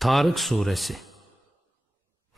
Tarık Suresi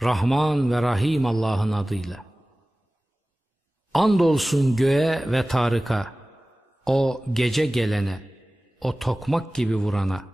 Rahman ve Rahim Allah'ın adıyla Andolsun göğe ve Tarık'a o gece gelene o tokmak gibi vurana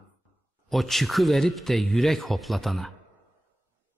o çıkı verip de yürek hoplatana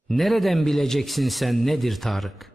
Nereden bileceksin sen nedir Tarık?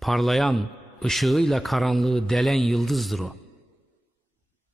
Parlayan, ışığıyla karanlığı delen yıldızdır o.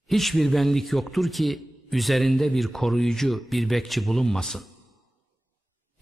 Hiçbir benlik yoktur ki üzerinde bir koruyucu, bir bekçi bulunmasın.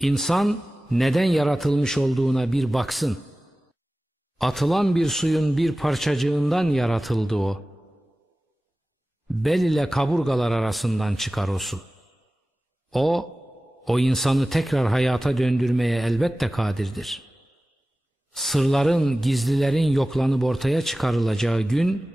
İnsan neden yaratılmış olduğuna bir baksın. Atılan bir suyun bir parçacığından yaratıldı o. Bel ile kaburgalar arasından çıkar o su. O, o insanı tekrar hayata döndürmeye elbette kadirdir. Sırların, gizlilerin yoklanıp ortaya çıkarılacağı gün,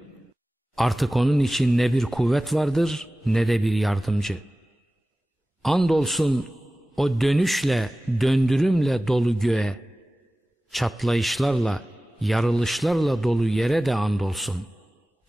artık onun için ne bir kuvvet vardır ne de bir yardımcı. Andolsun o dönüşle, döndürümle dolu göğe, çatlayışlarla, yarılışlarla dolu yere de andolsun.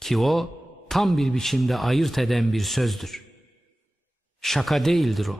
Ki o tam bir biçimde ayırt eden bir sözdür. Şaka değildir o.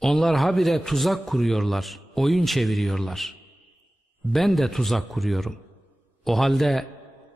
Onlar habire tuzak kuruyorlar, oyun çeviriyorlar. Ben de tuzak kuruyorum. O halde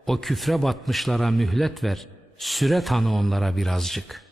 o küfre batmışlara mühlet ver, süre tanı onlara birazcık.''